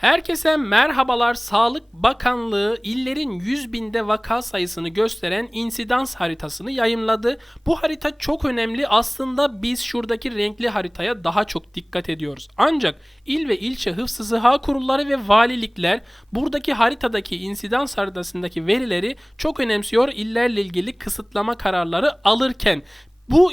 Herkese merhabalar. Sağlık Bakanlığı illerin 100 binde vaka sayısını gösteren insidans haritasını yayımladı. Bu harita çok önemli. Aslında biz şuradaki renkli haritaya daha çok dikkat ediyoruz. Ancak il ve ilçe hıfzı sıha kurulları ve valilikler buradaki haritadaki insidans haritasındaki verileri çok önemsiyor. İllerle ilgili kısıtlama kararları alırken bu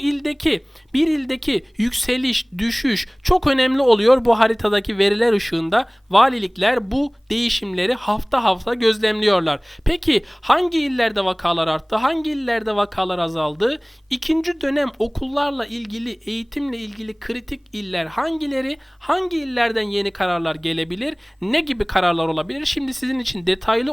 ildeki bir ildeki yükseliş, düşüş çok önemli oluyor bu haritadaki veriler ışığında. Valilikler bu değişimleri hafta hafta gözlemliyorlar. Peki hangi illerde vakalar arttı? Hangi illerde vakalar azaldı? İkinci dönem okullarla ilgili, eğitimle ilgili kritik iller hangileri? Hangi illerden yeni kararlar gelebilir? Ne gibi kararlar olabilir? Şimdi sizin için detaylı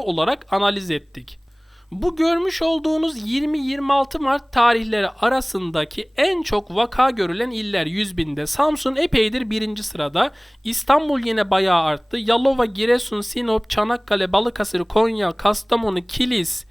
olarak analiz ettik. Bu görmüş olduğunuz 20-26 Mart tarihleri arasındaki en çok vaka görülen iller 100 binde. Samsun epeydir birinci sırada. İstanbul yine bayağı arttı. Yalova, Giresun, Sinop, Çanakkale, Balıkesir, Konya, Kastamonu, Kilis,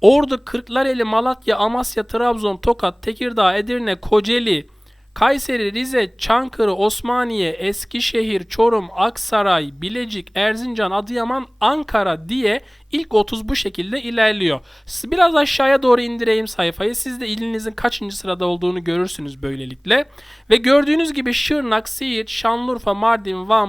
Ordu, Kırklareli, Malatya, Amasya, Trabzon, Tokat, Tekirdağ, Edirne, Kocaeli, Kayseri, Rize, Çankırı, Osmaniye, Eskişehir, Çorum, Aksaray, Bilecik, Erzincan, Adıyaman, Ankara diye ilk 30 bu şekilde ilerliyor. Biraz aşağıya doğru indireyim sayfayı. Siz de ilinizin kaçıncı sırada olduğunu görürsünüz böylelikle. Ve gördüğünüz gibi Şırnak, Siirt, Şanlıurfa, Mardin, Van,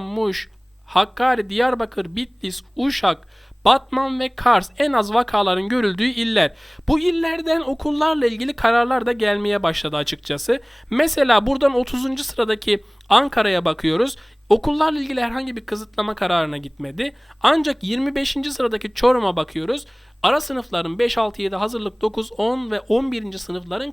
Muş, Hakkari, Diyarbakır, Bitlis, Uşak, Batman ve Kars en az vakaların görüldüğü iller. Bu illerden okullarla ilgili kararlar da gelmeye başladı açıkçası. Mesela buradan 30. sıradaki Ankara'ya bakıyoruz. Okullarla ilgili herhangi bir kısıtlama kararına gitmedi. Ancak 25. sıradaki Çorum'a bakıyoruz. Ara sınıfların 5, 6, 7, hazırlık 9, 10 ve 11. sınıfların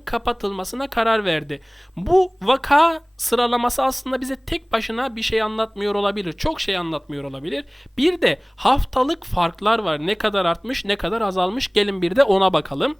kapatılmasına karar verdi. Bu vaka sıralaması aslında bize tek başına bir şey anlatmıyor olabilir. Çok şey anlatmıyor olabilir. Bir de haftalık farklar var. Ne kadar artmış, ne kadar azalmış. Gelin bir de ona bakalım.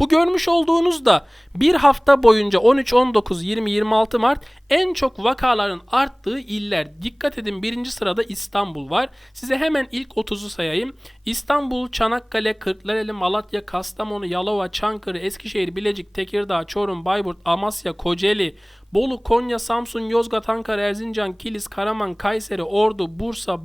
Bu görmüş olduğunuz da bir hafta boyunca 13, 19, 20, 26 Mart en çok vakaların arttığı iller. Dikkat edin birinci sırada İstanbul var. Size hemen ilk 30'u sayayım. İstanbul, Çanakkale, Kırklareli, Malatya, Kastamonu, Yalova, Çankırı, Eskişehir, Bilecik, Tekirdağ, Çorum, Bayburt, Amasya, Kocaeli, Bolu, Konya, Samsun, Yozgat, Ankara, Erzincan, Kilis, Karaman, Kayseri, Ordu, Bursa,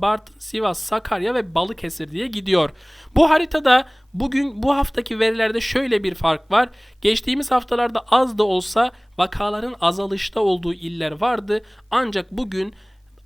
Bartın, Sivas, Sakarya ve Balıkesir diye gidiyor. Bu haritada bugün bu haftaki verilerde şöyle bir fark var. Geçtiğimiz haftalarda az da olsa vakaların azalışta olduğu iller vardı. Ancak bugün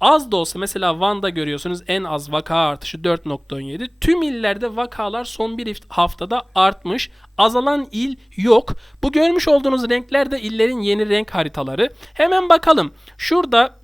Az da olsa mesela Van'da görüyorsunuz en az vaka artışı 4.17. Tüm illerde vakalar son bir haftada artmış. Azalan il yok. Bu görmüş olduğunuz renkler de illerin yeni renk haritaları. Hemen bakalım. Şurada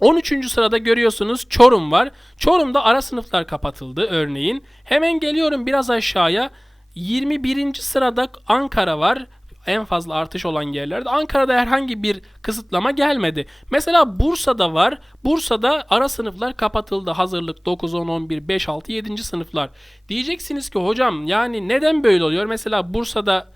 13. sırada görüyorsunuz Çorum var. Çorum'da ara sınıflar kapatıldı örneğin. Hemen geliyorum biraz aşağıya. 21. sırada Ankara var en fazla artış olan yerlerde. Ankara'da herhangi bir kısıtlama gelmedi. Mesela Bursa'da var. Bursa'da ara sınıflar kapatıldı. Hazırlık 9, 10, 11, 5, 6, 7. sınıflar. Diyeceksiniz ki hocam yani neden böyle oluyor? Mesela Bursa'da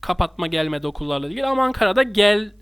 kapatma gelmedi okullarla ilgili ama Ankara'da gel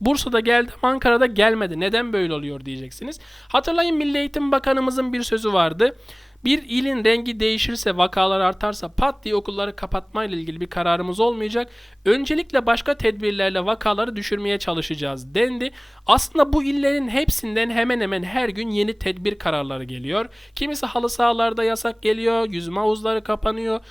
Bursa'da geldi ama Ankara'da gelmedi. Neden böyle oluyor diyeceksiniz. Hatırlayın Milli Eğitim Bakanımızın bir sözü vardı. Bir ilin rengi değişirse, vakalar artarsa pat diye okulları kapatmayla ilgili bir kararımız olmayacak. Öncelikle başka tedbirlerle vakaları düşürmeye çalışacağız dendi. Aslında bu illerin hepsinden hemen hemen her gün yeni tedbir kararları geliyor. Kimisi halı sahalarda yasak geliyor, yüzme havuzları kapanıyor,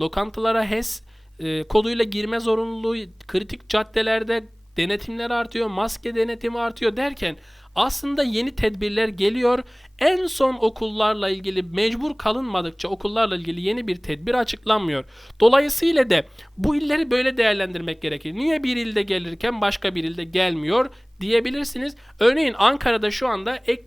lokantalara HES e, koduyla girme zorunluluğu, kritik caddelerde denetimler artıyor, maske denetimi artıyor derken aslında yeni tedbirler geliyor. En son okullarla ilgili mecbur kalınmadıkça okullarla ilgili yeni bir tedbir açıklanmıyor. Dolayısıyla da bu illeri böyle değerlendirmek gerekir. Niye bir ilde gelirken başka bir ilde gelmiyor diyebilirsiniz. Örneğin Ankara'da şu anda ek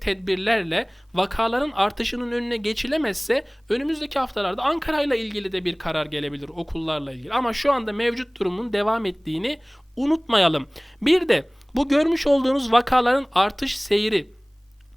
tedbirlerle vakaların artışının önüne geçilemezse önümüzdeki haftalarda Ankara ile ilgili de bir karar gelebilir okullarla ilgili. Ama şu anda mevcut durumun devam ettiğini unutmayalım. Bir de bu görmüş olduğunuz vakaların artış seyri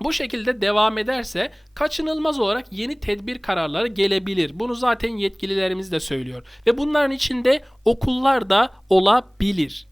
bu şekilde devam ederse kaçınılmaz olarak yeni tedbir kararları gelebilir. Bunu zaten yetkililerimiz de söylüyor. Ve bunların içinde okullar da olabilir.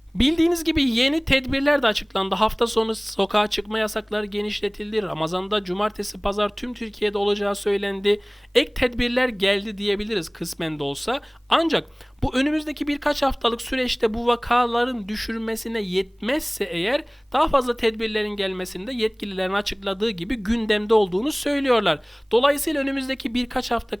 Bildiğiniz gibi yeni tedbirler de açıklandı. Hafta sonu sokağa çıkma yasakları genişletildi. Ramazan'da cumartesi pazar tüm Türkiye'de olacağı söylendi. Ek tedbirler geldi diyebiliriz kısmen de olsa. Ancak Bu önümüzdeki birkaç haftalık süreçte bu vakaların düşürmesine yetmezse eğer daha fazla tedbirlerin gelmesini de yetkililerin açıkladığı gibi gündemde olduğunu söylüyorlar. Dolayısıyla önümüzdeki birkaç hafta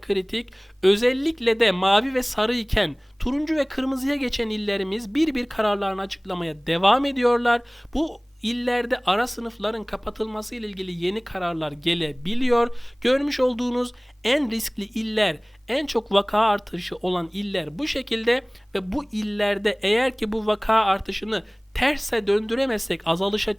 kritik. Özellikle de mavi ve sarı iken turuncu ve kırmızıya geçen illerimiz bir bir kararlarını açıklamaya devam ediyorlar. Bu illerde ara sınıfların kapatılması ile ilgili yeni kararlar gelebiliyor. Görmüş olduğunuz en riskli iller, en çok vaka artışı olan iller bu şekilde ve bu illerde eğer ki bu vaka artışını terse döndüremezsek, azalışa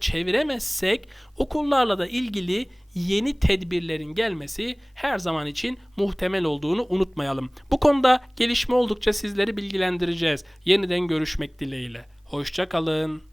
çeviremezsek okullarla da ilgili yeni tedbirlerin gelmesi her zaman için muhtemel olduğunu unutmayalım. Bu konuda gelişme oldukça sizleri bilgilendireceğiz. Yeniden görüşmek dileğiyle. Hoşça kalın.